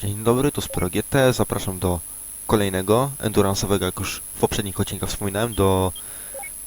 Dzień dobry, tu Sporo GT. Zapraszam do kolejnego endurance'owego, jak już w poprzednich odcinkach wspominałem, do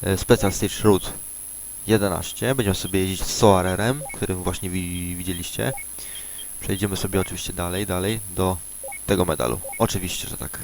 e, Special Stage Route 11. Będziemy sobie jeździć z Soarerem, którym właśnie wi widzieliście. Przejdziemy sobie oczywiście dalej, dalej do tego medalu. Oczywiście, że tak.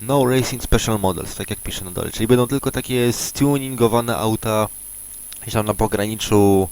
No Racing Special Models, tak jak pisze na dole. Czyli będą tylko takie stuningowane auta gdzieś tam na pograniczu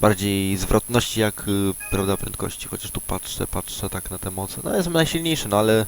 bardziej zwrotności jak y, prawda prędkości, chociaż tu patrzę, patrzę tak na te moce. No jest najsilniejszy, no ale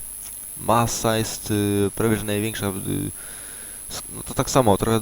masa jest y, prawie że największa. Y, no to tak samo, trochę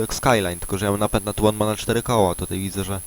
jak Skyline, tylko że ja mam napęd na tu on ma na 4 koła. Tutaj widzę, że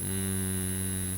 mm,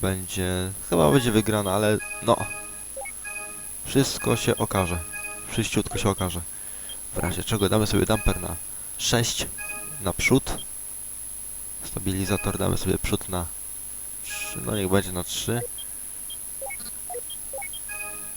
będzie, chyba będzie wygrana, ale no wszystko się okaże. Wszyściutko się okaże. W razie czego damy sobie damper na 6 naprzód. Stabilizator damy sobie przód na 3, no niech będzie na 3.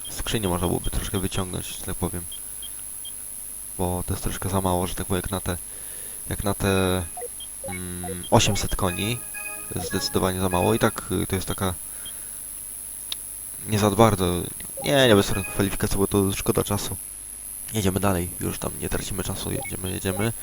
Skrzynię można byłoby troszkę wyciągnąć, że tak powiem. Bo to jest troszkę za mało, że tak powiem, jak na te, jak na te mm, 800 koni. To jest zdecydowanie za mało i tak y, to jest taka nie za bardzo, nie, nie bez kwalifikacji, bo to szkoda czasu. Jedziemy dalej, już tam nie tracimy czasu, jedziemy, jedziemy.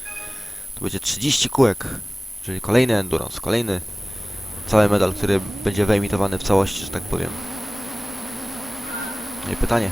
To będzie 30 kółek, czyli kolejny endurance, kolejny cały medal, który będzie wyemitowany w całości, że tak powiem. No i pytanie,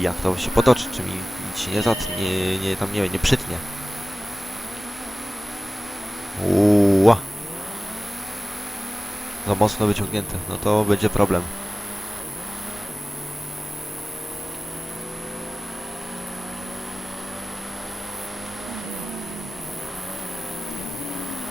jak to się potoczy, czy mi nic się nie zatnie, nie, tam nie, nie przytnie. Uła. Za mocno wyciągnięte, no to będzie problem.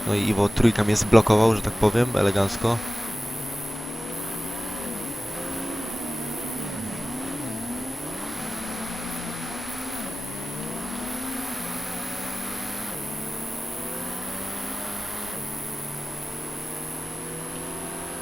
No i Iwo trójka mnie zblokował, że tak powiem, elegancko.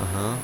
Aha.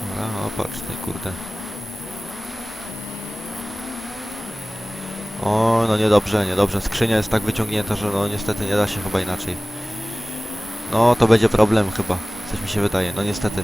Dobra, o patrz tutaj, kurde. O, no niedobrze, niedobrze. Skrzynia jest tak wyciągnięta, że no niestety nie da się chyba inaczej. No, to będzie problem chyba. Coś mi się wydaje, no niestety.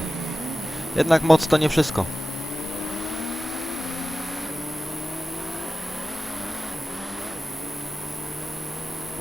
Jednak moc to nie wszystko.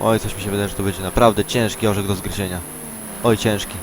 Oj, coś mi się wydaje, że to będzie naprawdę ciężki orzech do zgryzienia. Oj, ciężki.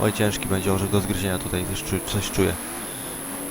Oj, ciężki będzie orzech do zgryzienia tutaj, coś, coś czuję.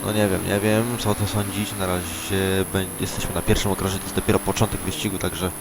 No nie wiem, nie wiem co o to sądzić. Na razie jesteśmy na pierwszym okrążeniu, to jest dopiero początek wyścigu, także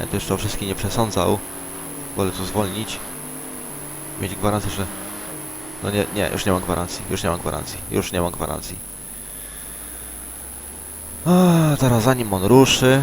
ja tu jeszcze o wszystkim nie przesądzał. Wolę to zwolnić. Mieć gwarancję, że... No nie, nie, już nie mam gwarancji, już nie mam gwarancji, już nie mam gwarancji. A, teraz zanim on ruszy...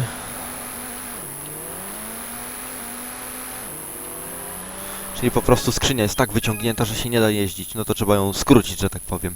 Czyli po prostu skrzynia jest tak wyciągnięta, że się nie da jeździć. No to trzeba ją skrócić, że tak powiem.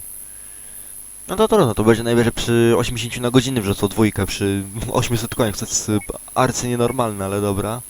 No to trudno, to będzie najwyżej przy 80 na godzinę wrzucał dwójkę, przy 800 koniach, to jest y, arcy nienormalne, ale dobra.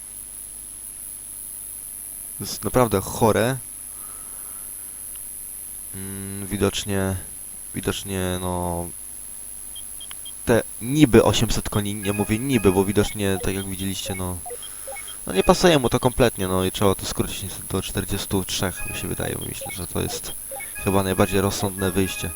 To jest naprawdę chore. Mm, widocznie, widocznie, no... Te niby 800 koni, nie mówię niby, bo widocznie, tak jak widzieliście, no... No nie pasuje mu to kompletnie, no i trzeba to skrócić do 43, mi się wydaje, myślę, że to jest chyba najbardziej rozsądne wyjście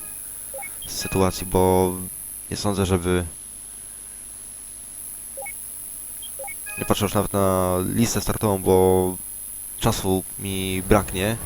z sytuacji, bo nie sądzę, żeby... Nie patrzę już nawet na listę startową, bo czasu mi braknie.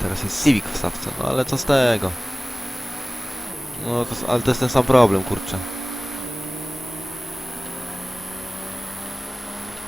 Teraz jest Civic w stawce, no ale co z tego? No, to, ale to jest ten sam problem, kurczę.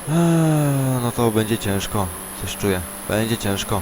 Eee, No to będzie ciężko. Coś czuję. Będzie ciężko.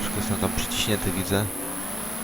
Troszkę jestem tam przyciśnięty, widzę.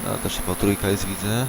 No też chyba trójka jest, widzę.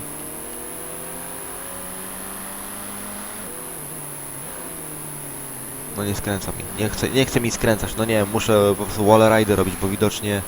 No nie skręca mi. Nie chce, nie chce mi skręcać. No nie muszę po prostu wall rider robić, bo widocznie...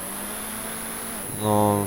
No...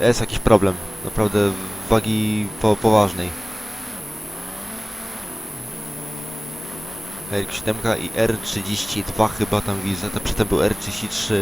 Jest jakiś problem. Naprawdę wagi po, poważnej. RX-7 i R32 chyba tam widzę, to przedtem był R33.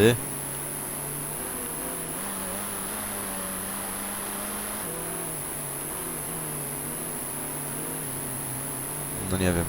No nie wiem.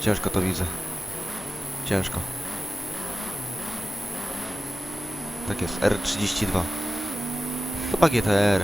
Ciężko to widzę. Ciężko. Tak jest, R32. Chyba GTR.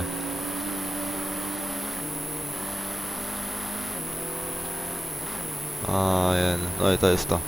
A, no i to jest to.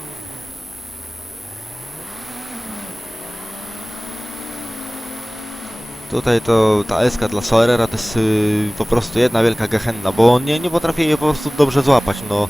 Tutaj to ta eska dla Soerera to jest y, po prostu jedna wielka gehenna, bo on nie, nie potrafi jej po prostu dobrze złapać, no.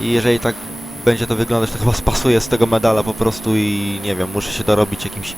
I jeżeli tak będzie to wyglądać, to chyba spasuje z tego medala po prostu i nie wiem, muszę się dorobić jakimś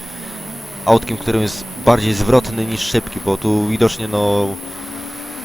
autkiem, którym jest bardziej zwrotny niż szybki, bo tu widocznie no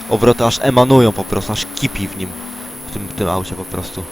obroty aż emanują po prostu, aż kipi w nim, w tym, w tym aucie po prostu.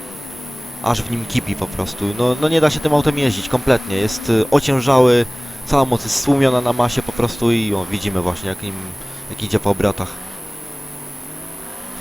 Aż w nim kipi po prostu. No, no nie da się tym autem jeździć kompletnie, jest y, ociężały, cała moc jest stłumiona na masie po prostu i o, widzimy właśnie jak, nim, jak idzie po obrotach.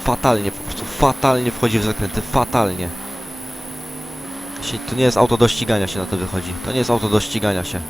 Fatalnie po prostu, fatalnie wchodzi w zakręty, fatalnie. To nie jest auto do ścigania się na to wychodzi, to nie jest auto do ścigania się.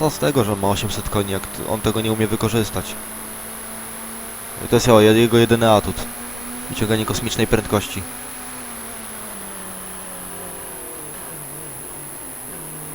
Co z tego, że on ma 800 koni, jak on tego nie umie wykorzystać? I to jest jego jedyny atut. Wyciąganie kosmicznej prędkości.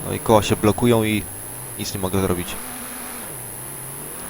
No i koła się blokują i nic nie mogę zrobić.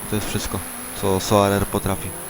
To jest wszystko, co Soarer potrafi.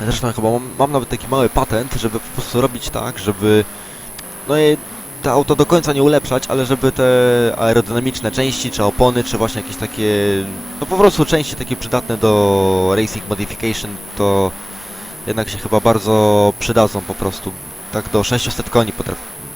Zresztą chyba mam, mam nawet taki mały patent, żeby po prostu robić tak, żeby no i to auto do końca nie ulepszać, ale żeby te aerodynamiczne części, czy opony, czy właśnie jakieś takie, no po prostu części takie przydatne do Racing Modification, to jednak się chyba bardzo przydadzą po prostu. Tak do 600 koni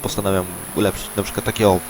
postanawiam ulepszyć. Na przykład takie o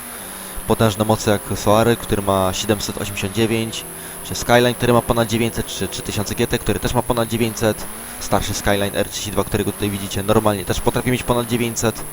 potężne moce jak Soary, który ma 789, czy Skyline, który ma ponad 900, czy 3000 GT, który też ma ponad 900, starszy Skyline R32, którego tutaj widzicie, normalnie też potrafi mieć ponad 900.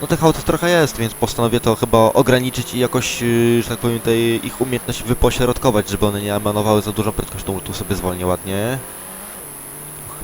No tych aut trochę jest, więc postanowię to chyba ograniczyć i jakoś, yy, że tak powiem, tej ich umiejętność wypośrodkować, żeby one nie emanowały za dużą prędkością. Tu sobie zwolnię ładnie.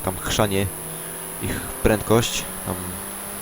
Tam chrzanie ich prędkość, tam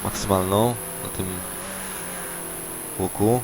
maksymalną na tym łuku.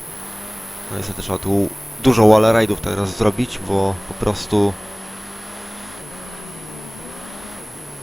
No niestety trzeba tu dużo wall ride'ów teraz zrobić, bo po prostu...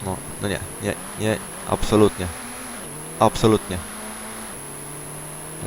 No, no nie, nie, nie, absolutnie. Absolutnie.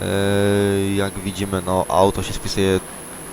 Eee, jak widzimy, no auto się spisuje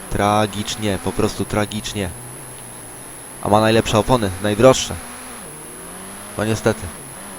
tragicznie, po prostu tragicznie. A ma najlepsze opony, najdroższe. No niestety.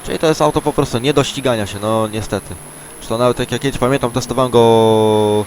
Czyli to jest auto po prostu nie do ścigania się, no niestety. Zresztą nawet jak ja kiedyś pamiętam, testowałem go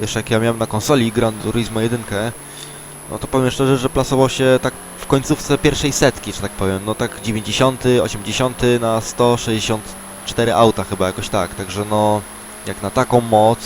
jeszcze jak ja miałem na konsoli Gran Turismo 1, no to powiem szczerze, że plasował się tak w końcówce pierwszej setki, że tak powiem. No tak 90, 80 na 164 auta chyba, jakoś tak. Także no, jak na taką moc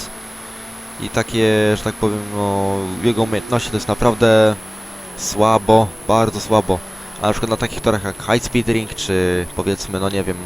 i takie, że tak powiem, no, jego umiejętności to jest naprawdę słabo, bardzo słabo. A na przykład na takich torach jak High Speed Ring, czy powiedzmy, no nie wiem,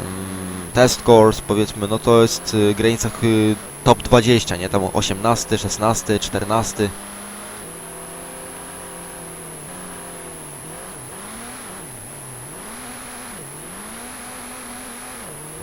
mm, Test Course, powiedzmy, no to jest y, w granicach y, top 20, nie? Tam 18, 16, 14.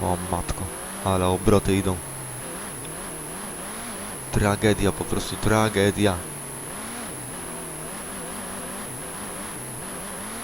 O matko, ale obroty idą. Tragedia, po prostu tragedia.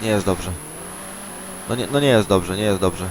Nie jest dobrze. No nie, no nie jest dobrze, nie jest dobrze.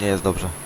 Nie jest dobrze.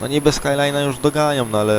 No niby Skyline'a już doganiam, no ale...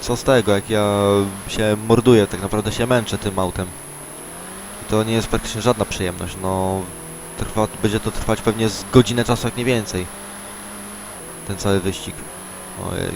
Co z tego, jak ja się morduję, tak naprawdę się męczę tym autem. I to nie jest praktycznie żadna przyjemność, no... Trwa, będzie to trwać pewnie z godzinę czasu, jak nie więcej. Ten cały wyścig. Ojej,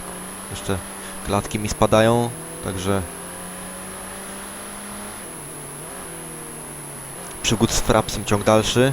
jeszcze klatki mi spadają, także... Przygód z Frapsem ciąg dalszy.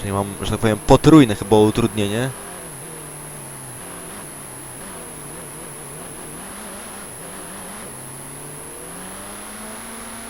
Czyli mam, że tak powiem, potrójne chyba utrudnienie.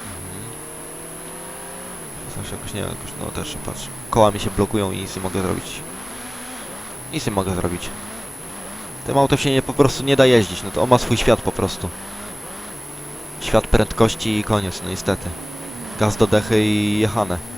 Mhm. Coś jakoś nie jakoś, no też patrz. Koła mi się blokują i nic nie mogę zrobić. Nic nie mogę zrobić. Tym autem się nie, po prostu nie da jeździć, no to on ma swój świat po prostu. Świat prędkości i koniec, no niestety. Gaz do dechy i jechane.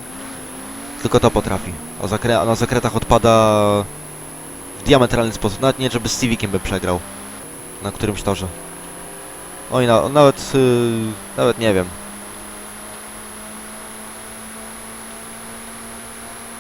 Tylko to potrafi. A, zakrę a na zakrętach odpada w diametralny sposób. Nawet nie, żeby z Civiciem by przegrał. Na którymś torze. Oj, na, nawet, yy, nawet nie wiem.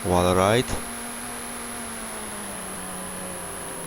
Wall ride.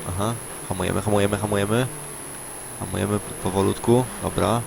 Aha, hamujemy, hamujemy, hamujemy. Hamujemy powolutku, dobra.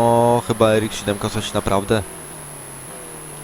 No, chyba Erik 7 coś naprawdę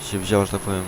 się wziął, że tak powiem,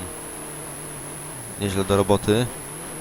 nieźle do roboty,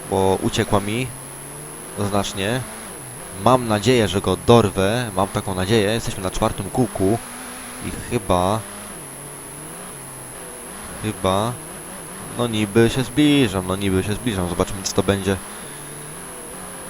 bo uciekła mi znacznie. Mam nadzieję, że go dorwę, mam taką nadzieję, jesteśmy na czwartym kółku i chyba, chyba, no niby się zbliżam, no niby się zbliżam, zobaczmy co to będzie.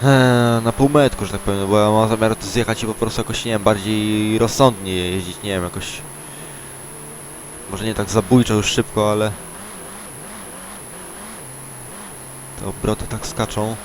Eee, na półmetku, że tak powiem, bo ja mam zamiar tu zjechać i po prostu jakoś, nie wiem, bardziej rozsądnie jeździć, nie wiem, jakoś... Może nie tak zabójczo już szybko, ale... Te obroty tak skaczą.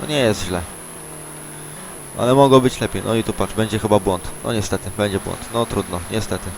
No nie jest źle. Ale mogło być lepiej. No i tu patrz, będzie chyba błąd. No niestety, będzie błąd. No trudno, niestety.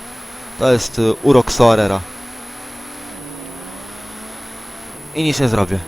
To jest y, urok Soarera. I nic nie zrobię.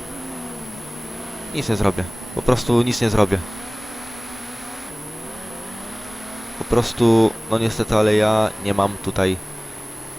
Nic nie zrobię. Po prostu nic nie zrobię. Po prostu, no niestety, ale ja nie mam tutaj...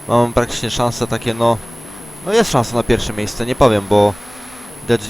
Mam praktycznie szanse takie, no... No jest szansa na pierwsze miejsce, nie powiem, bo...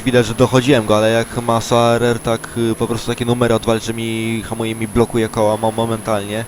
Widać, że dochodziłem go, ale jak ma Soarer tak y, po prostu takie numery odwalić, że mi hamuje, mi blokuje koła mo momentalnie...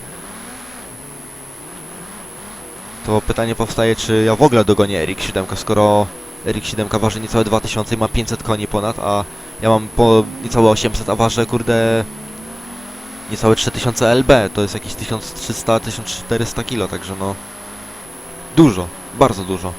To pytanie powstaje, czy ja w ogóle dogonię Erik 7, skoro Erik 7 waży niecałe 2000 i ma 500 koni ponad, a ja mam po niecałe 800, a ważę kurde niecałe 3000 LB, to jest jakieś 1300-1400 kg, także no dużo, bardzo dużo.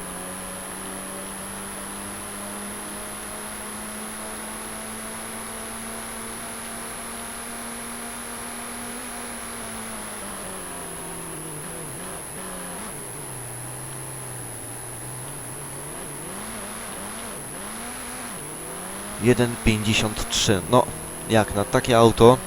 Jeden pięćdziesiąt trzy. No, jak na takie auto,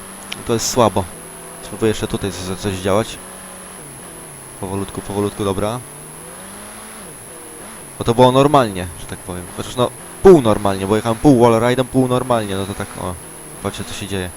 to jest słabo. Spróbuję jeszcze tutaj coś, coś działać. Powolutku, powolutku, dobra. Bo to było normalnie, że tak powiem. Chociaż no, pół normalnie, bo jechałem pół wallride'em, pół normalnie, no to tak, o. Patrzcie, co się dzieje.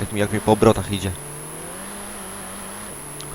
Jak mi, jak mi po obrotach idzie.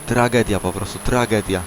Tragedia po prostu, tragedia.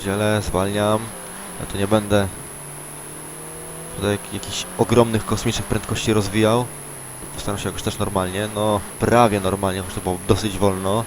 Pierdziele, zwalniam. Ja tu nie będę tutaj jak, jakichś ogromnych kosmicznych prędkości rozwijał. Postaram się jakoś też normalnie, no prawie normalnie, choć to było dosyć wolno,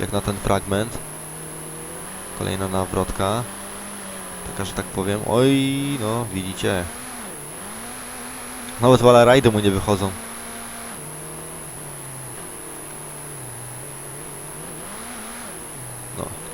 jak na ten fragment. Kolejna nawrotka. Taka, że tak powiem. Oj, no widzicie. Nawet wala rajdy mu nie wychodzą.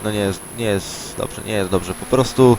No, nie jest, nie jest dobrze, nie jest dobrze. Po prostu...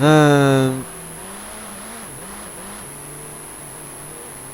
Em,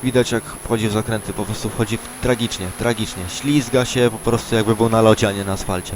widać jak wchodzi w zakręty, po prostu wchodzi w, tragicznie, tragicznie. Ślizga się po prostu jakby był na lodzie, a nie na asfalcie.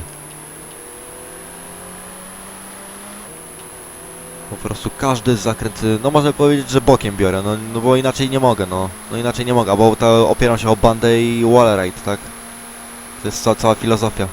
Po prostu każdy zakręt, no można powiedzieć, że bokiem biorę, no, no bo inaczej nie mogę, no. No inaczej nie mogę, bo ta opieram się o bandę i wallride, tak? To jest ca cała filozofia.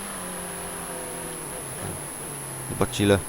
Zobaczcie ile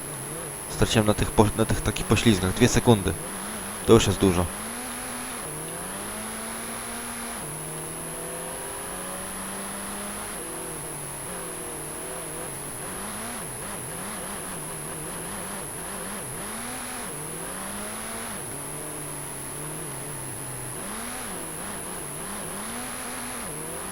straciłem na tych, po, na tych takich poślizgach. Dwie sekundy. To już jest dużo.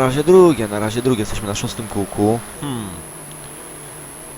Razie drugie, na razie drugie, jesteśmy na szóstym kółku. Hmm.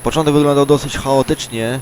Początek wyglądał dosyć chaotycznie.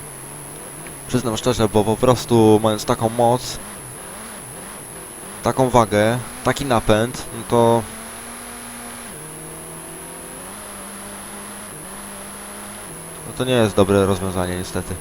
Przyznam szczerze, bo po prostu mając taką moc, taką wagę, taki napęd, no to... No to nie jest dobre rozwiązanie niestety.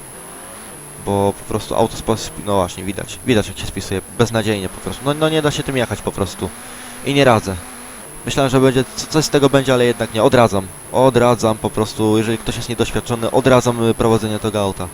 Bo po prostu auto spas... No właśnie, widać. Widać jak się spisuje. Beznadziejnie po prostu. No, no nie da się tym jechać po prostu. I nie radzę. Myślałem, że będzie co- coś z tego będzie, ale jednak nie. Odradzam. Odradzam po prostu. Jeżeli ktoś jest niedoświadczony, odradzam y, prowadzenie tego auta.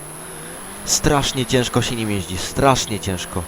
Strasznie ciężko się nim jeździ. Strasznie ciężko.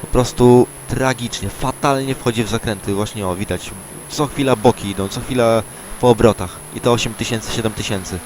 Po prostu tragicznie, fatalnie wchodzi w zakręty. Właśnie o, widać. Co chwila boki idą, co chwila po obrotach. I to 8000, 7000.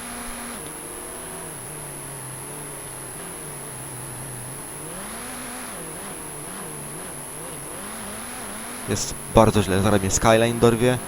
Jest bardzo źle. Zaraz mnie Skyline dorwie.